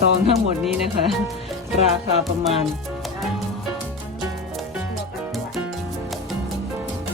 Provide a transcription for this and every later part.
ซองทั้งหมดนี้นะคะ ราคาประมาณ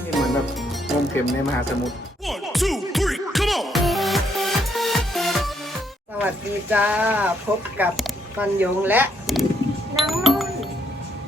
นี่เหมือนแบบงมเข็มในมหาสมุทร One, two, three, come on! สวัสดีจ้า พบกับปันยงและน้องนุ่น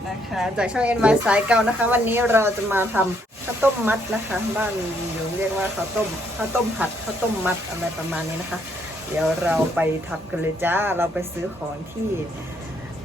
นะคะ จากช่องเอ็นวสายเก่านะคะ วันนี้เราจะมาทำ ข้าวต้มมัดนะคะ บ้านยงเรียกว่าข้าวต้มข้าวต้มผัดข้าวต้มมัดอะไรประมาณนี้นะคะ เดี๋ยวเราไปทำกันเลยจ้าเราไปซื้อของที่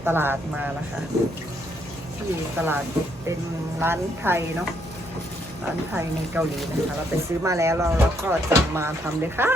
ตลาดมานะคะ ที่ตลาดเป็นร้านไทยเนาะร้านไทยในเกาหลีนะคะ เราไปซื้อมาแล้วเราเราก็จะมาทำเลยค่ะ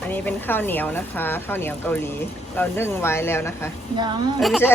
อันนี้เป็นข้าวเหนียวนะคะ ข้าวเหนียวเกาหลี เรานึ่งไว้แล้วนะคะน้องเอ้ยไม่ใช่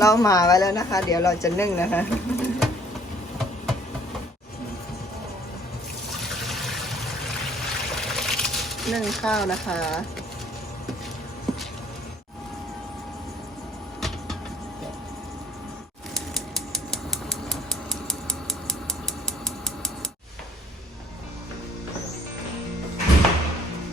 เราหมาไว้แล้วนะคะ เดี๋ยวเราจะนึ่งนะคะ นึ่งข้าวนะคะ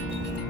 อ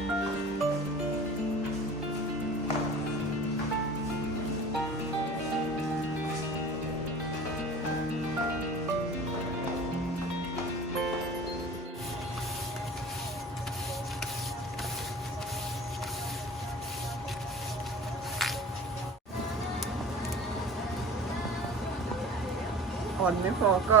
อนไม่พอก็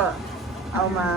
เอามา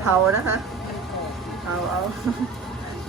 เผานะคะ เอาเอา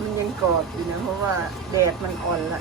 มันยังกรอบอยู่นะ เพราะว่าแดดมันอ่อนละ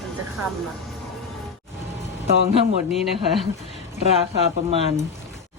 มันจะค่ำละตองทั้งหมดนี้นะคะ ราคาประมาณ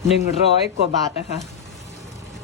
หนึ่งร้อยกว่าบาทนะคะ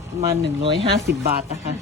ประมาณหนึ่งร้อยห้าสิบบาทนะคะ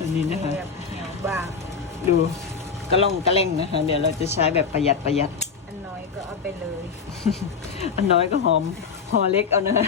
อันนี้นะคะแบบเหนียวบางดูกระล่องกระเล่งนะคะ เดี๋ยวเราจะใช้แบบประหยัดประหยัดอันน้อย ก็เอาไปเลย อันน้อยก็หอมห่อเล็กเอานะคะ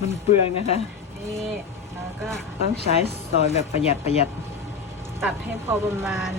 มันเปลืองนะคะ นี่แล้วก็ต้องใช้ซอยแบบประหยัดประหยัดตัดให้พอประมาณ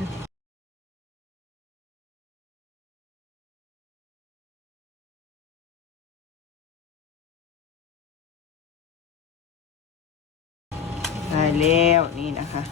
ได้แล้วนี่นะคะ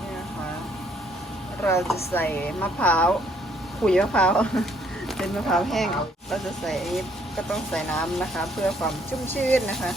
นี่นะคะ เราจะใส่มะพร้าว ขุยมะพร้าว เป็นมะพร้าวแห้ง เราจะใส่อันนี้ก็ต้องใส่น้ำนะคะ เพื่อความชุ่มชื่นนะคะ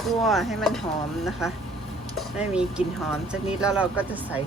คั่วให้มันหอมนะคะให้มีกลิ่นหอมสักนิดแล้วเราก็จะใส่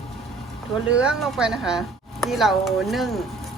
ถั่วเหลืองลงไปนะคะ ที่เรานึ่ง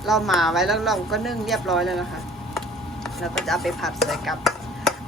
เราหมาไว้แล้วเราก็นึ่งเรียบร้อยแล้วนะคะ เราก็จะเอาไปผัดใส่กับ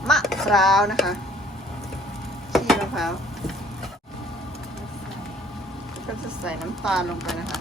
มะพร้าวนะคะขี้มะพร้าว ก็จะใส่น้ำตาลลงไปนะคะ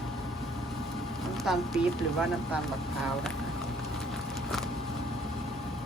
น้ำตาลปี๊บหรือว่าน้ำตาลมะพร้าวนะคะ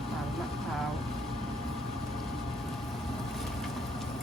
น้ำตาลมะพร้าว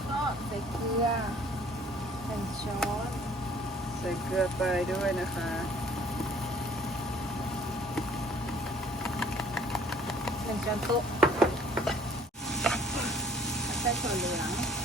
ก็ใส่เกลือเป็นช้อนใส่เกลือไปด้วยนะคะเป็นช้อนโต๊ะใส่ถั่วเหลือง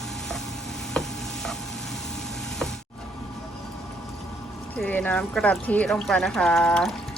เทน้ำกระทิลงไปนะคะอะ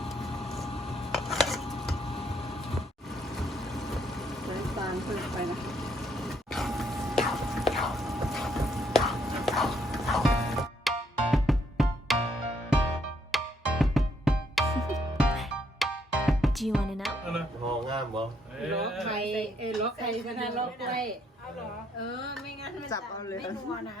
เอล็อกไข่ก็ได้ล็อกไว้เอาเหรอ เออ ไม่งั้นมันจับเอาเลย ไม่นัวนะ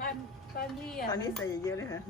บ้านบ้านพี่อะตอนนี้ใส่เยอะเลยค่ะ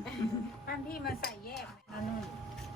บ้านพี่มันใส่แยกอันนู้น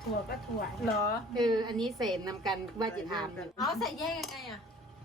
ถั่วก็ถั่วเหรอคืออันนี้เศษนำกันว่าจะถามเอาใส่แยกยังไงอะ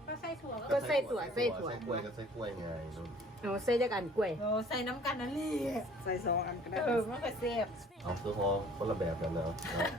ก็ใส่ถั่วก็ก็ใส่ถั่วใส่ถั่วใส่กล้วยก็ใส่กล้วยไงนุ่นเอาใส่จากอันกล้วย โอ้ใส่น้ำกันนั่นเลยใส่สองอันก็ได้ เออมันก็เสียบเอาคือฮอคนละแบบกันเนาะเนาะ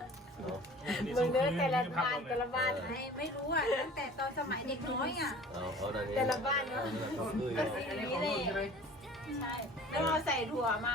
มึงเนื้อแต่ละบ้านแต่ละบ้านไม่ไม่รู้อะตั้งแต่ตอนสมัยเด็กน้อยอะ เอาเอาดันนี้แต่ละบ้านเนอะ ก็สีนี้เลยใช่แล้วเราใส่ถั่วมา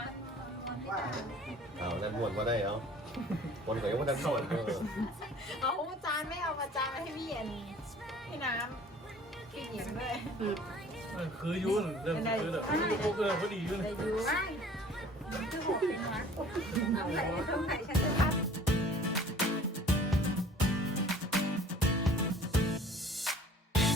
เอาแล้วม้วนมาได้เอาคนก็ยังไม่ได้เข้าเออเอาจานไม่เอามาจานมาให้พี่เย็นพี่น้ำพี่หญิงด้วยคือยุ่นเรื่องคือแบบพวกเออพอดียุ่นแต่ยูคือหกนะต้องใส่ต้องใส่ฉันจะ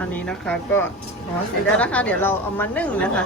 อันนี้นะคะก็อ๋อเสร็จแล้วนะคะ เดี๋ยวเราเอามานึ่งนะคะ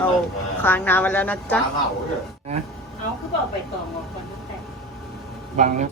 เอาค้างน้ำไว้แล้วนะจ๊ะเอาคือบอกไปต่อหมดคนตั้งแต่บังแล้ว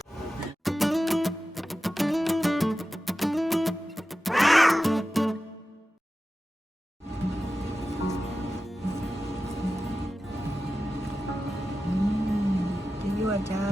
กินยั่วจ้า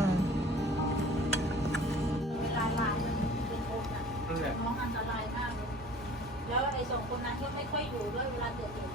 ก็ไม่ค่อยอยู่ด้วยเวลาเกิดเหตุ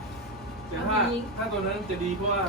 แต่ถ้าถ้าตัวนั้นจะดีเพราะว่า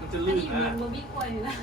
มันจะอันลื่นนี้เหมืนะอนบะบี้กล้วยเลยนะ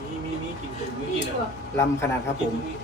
มีมีนี่กินตรงนี้นี่กินตัวอะลำขนาดครับผกินม ตรงนี้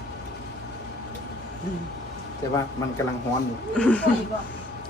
แต่ว่ามันกำลังฮ้อนอยู่กล้วยบ่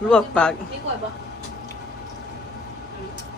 ลวกปาก มีกล้วยบ่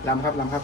ลำครับลำครับ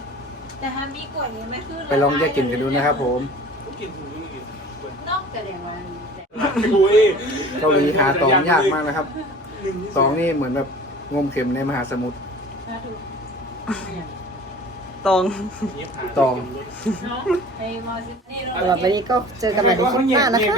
แต่ถ้ามีกล้วยเนี่ยไม่คือไปลองแยกกลิ่นกันดูนะครับผมก็กินตรงนี้กินนอกจากแดงวันคุยเกาหลีหาตองยากมากนะครับตองนี่เหมือนแบบ งมเข็มในมหาสมุทรตองตอง เนาะไอ้มอสินี่เราสำหรับวันนี้ก็เจอกันใหม่ในคลิปหน้านะคะ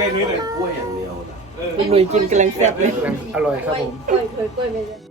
กล้วยอย่างเดียวนะเออคุณลุยกินกำลังแซ่บเลย อร่อยครับผม กล้วยกล้วยกล้วยเลย